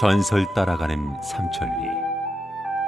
전설 따라가는 삼천리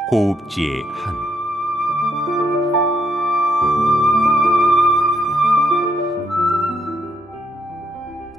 고읍지의 한.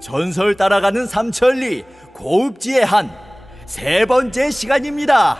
전설 따라가는 삼천리 고읍지의 한. 세 번째 시간입니다.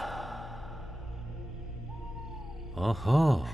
어허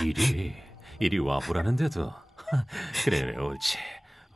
이리 이리 와보라는데도. 그래 옳지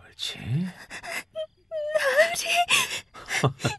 옳지. 나으리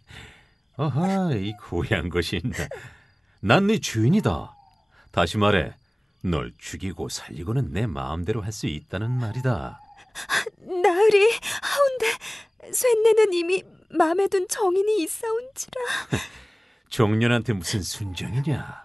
어허 이 고향 것인다 난 네 주인이다 다시 말해 널 죽이고 살리고는 내 마음대로 할 수 있다는 말이다 나으리 하운데 쇠내는 이미 맘에 둔 정인이 있사온지라 종년한테 무슨 순정이냐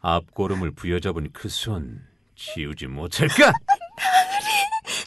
앞고름을 부여잡은 그 손 지우지 못할까?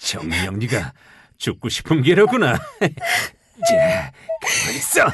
정녕 네가 죽고 싶은 게로구나. 자, 가만 있어.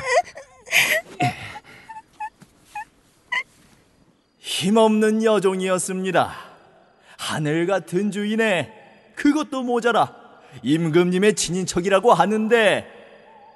힘없는 여종이었습니다. 하늘 같은 주인의 그것도 모자라 임금님의 친인척이라고 하는데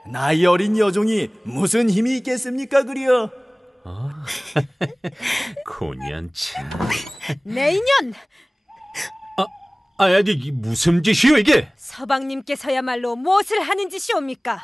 나이 어린 여종이 무슨 힘이 있겠습니까 그리여? 고년 참. 내 인연 아, 아니 이게 무슨 짓이요 이게? 서방님께서야말로 무엇을 하는 짓이옵니까?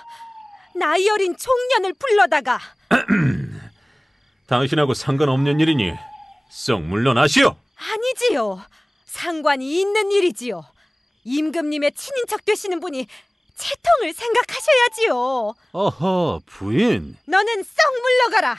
나이 어린 총년을 불러다가 당신하고 상관없는 일이니 썩 물러나시오. 아니지요. 상관이 있는 일이지요. 임금님의 친인척 되시는 분이 채통을 생각하셔야지요. 어허 부인. 너는 썩 물러가라.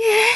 예.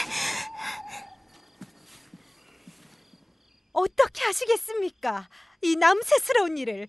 어떻게 하시겠습니까? 이 남세스러운 일을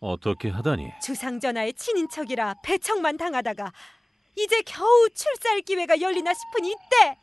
어떻게 하다니? 주상전하의 친인척이라 배척만 당하다가 이제 겨우 출사할 기회가 열리나 싶은 이때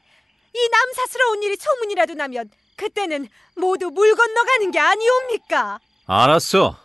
이 남사스러운 일이 소문이라도 나면 그때는 모두 물 건너가는 게 아니옵니까? 알았어.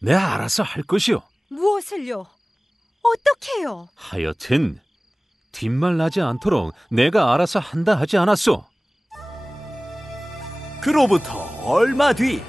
내 알아서 할 것이오. 무엇을요? 어떻게요? 하여튼 뒷말 나지 않도록 내가 알아서 한다 하지 않았소. 그로부터 얼마 뒤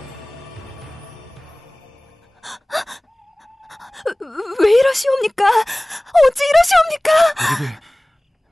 왜 이러시옵니까? 어찌 이러시옵니까? 우리를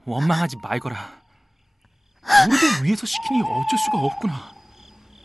원망하지 말거라. 우리도 위에서 시키니 어쩔 수가 없구나.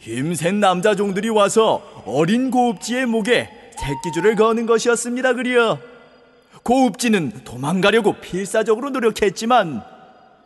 힘센 남자 종들이 와서 어린 고읍지의 목에 새끼줄을 거는 것이었습니다 그리여 고읍지는 도망가려고 필사적으로 노력했지만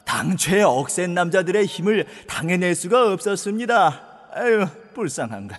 당최 억센 남자들의 힘을 당해낼 수가 없었습니다 아유 불쌍한가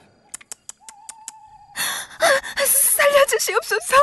살려주시옵소서.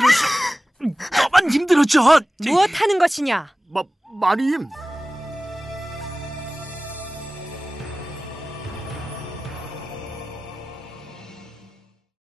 살려주시옵소서. 너만 힘들어져. 무엇 하는 것이냐? 마, 마님,